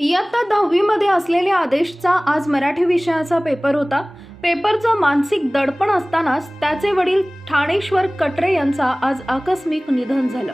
इयत्ता दहावीमध्ये असलेल्या आदेशचा आज मराठी विषयाचा पेपर होता. पेपरचं मानसिक दडपण असतानाच त्याचे वडील ठाणेश्वर कटरे यांचा आज आकस्मिक निधन झालं.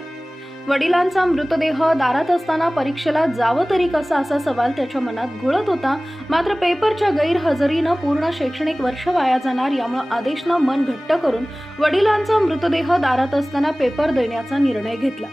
वडिलांचा मृतदेह दारात असताना परीक्षेला जावं तरी कसा असा सवाल त्याच्या मनात घोळत होता. मात्र पेपरच्या गैरहजेरीनं पूर्ण शैक्षणिक वर्ष वाया जाणार यामुळे आदेशनं मन घट्ट करून वडिलांचा मृतदेह दारात असताना पेपर देण्याचा निर्णय घेतला.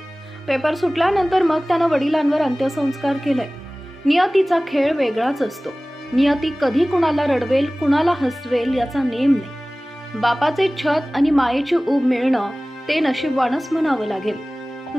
पेपर सुटल्यानंतर मग त्यानं वडिलांवर अंत्यसंस्कार केले. नियतीचा खेळ वेगळाच असतो. नियती कधी कुणाला रडवेल कुणाला हसवेल याचा नेम नाही. बापाचे छत आणि मायेची ऊब मिळणं ते नशीबवानच म्हणावं लागेल.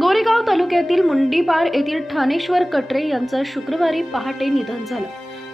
गोरेगाव तालुक्यातील मुंडीपार येथील ठाणेश्वर कटरे यांचं शुक्रवारी पहाटे निधन झालं.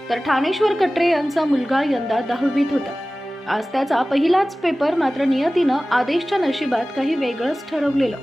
तर ठाणेश्वर कटरे यांचा मुलगा यंदा दहावीत होता. आज त्याचा पहिलाच पेपर मात्र नियतीनं आदेशच्या नशिबात काही वेगळंच ठरवलेलं.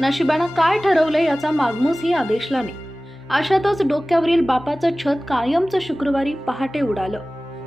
नशिबानं काय ठरवलं याचा मागमूसही आदेशला नाही. अशातच डोक्यावरील बापाचं छत कायमचं शुक्रवारी पहाटे उडालं.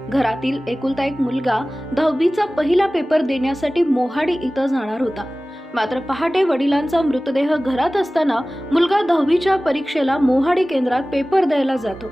घरातील एकुलता एक मुलगा दहावीचा पहिला पेपर देण्यासाठी मोहाडी इथं जाणार होता. मात्र पहाटे वडिलांचा मृतदेह घरात असताना मुलगा दहावीच्या परीक्षेला मोहाडी केंद्रात पेपर द्यायला जातो.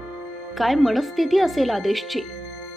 काय मनस्थिती असेल आदेशची?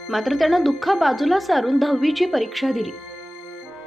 मात्र त्यानं दुःख बाजूला सारून दहावीची परीक्षा दिली.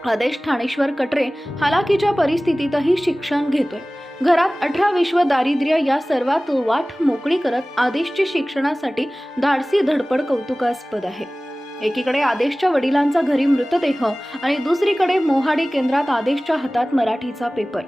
आदेश ठाणेश्वर कटरे हालाकीच्या परिस्थितीतही शिक्षण घेतोय. घरात अठरा विश्व दारिद्र्य या सर्वात वाट मोकळी करत आदेशची शिक्षणासाठी धाडसी धडपड कौतुकास्पद आहे. एकीकडे आदेशच्या वडिलांचा घरी मृतदेह आणि दुसरीकडे मोहाडी केंद्रात आदेशच्या हातात मराठीचा पेपर.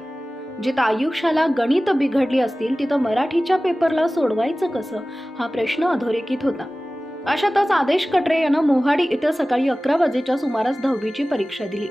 जिथं आयुष्याला गणित बिघडली असतील तिथं मराठीच्या पेपरला सोडवायचं कसं? हा प्रश्न अधोरेखित होता. अशातच आदेश कटरे यानं मोहाडी इथं सकाळी अकरा वाजेच्या सुमारास दहावीची परीक्षा दिली.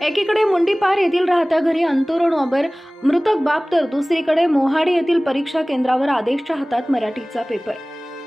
एकीकडे मुंडीपार येथील राहत्या घरी अंतरुणावर मृतक बाप तर दुसरीकडे मोहाडी येथील परीक्षा केंद्रावर आदेशच्या हातात मराठीचा पेपर.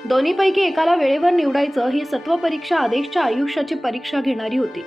दोन्हीपैकी एकाला वेळेवर निवडायचं ही सत्व परीक्षा आदेशच्या आयुष्याची परीक्षा घेणारी होती.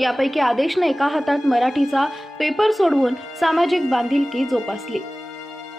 यापैकी आदेशने एका हातात मराठीचा पेपर सोडवून सामाजिक बांधिलकी जोपासली.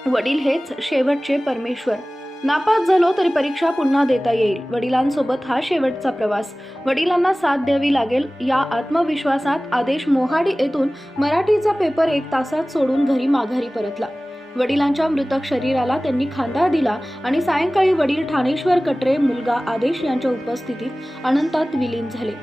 वडील हेच शेवटचे परमेश्वर. नापास झालो तरी परीक्षा पुन्हा देता येईल. वडिलांसोबत हा शेवटचा प्रवास. वडिलांना साथ द्यावी लागेल या आत्मविश्वासात आदेश मोहाडी येथून मराठीचा पेपर एक तासात सोडून घरी माघारी परतला. वडिलांच्या मृतक शरीराला त्यांनी खांदा दिला आणि सायंकाळी वडील ठाणेश्वर कटरे मुलगा आदेश यांच्या उपस्थितीत अनंतात विलीन झाले.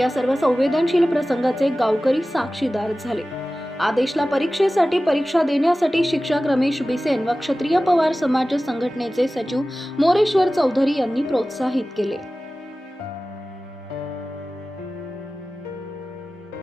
या सर्व संवेदनशील प्रसंगाचे गावकरी साक्षीदार झाले. आदेशला परीक्षेसाठी परीक्षा देण्यासाठी शिक्षक रमेश बिसेन व क्षत्रिय पवार समाज संघटनेचे सचिव मोरेश्वर चौधरी यांनी प्रोत्साहित केले.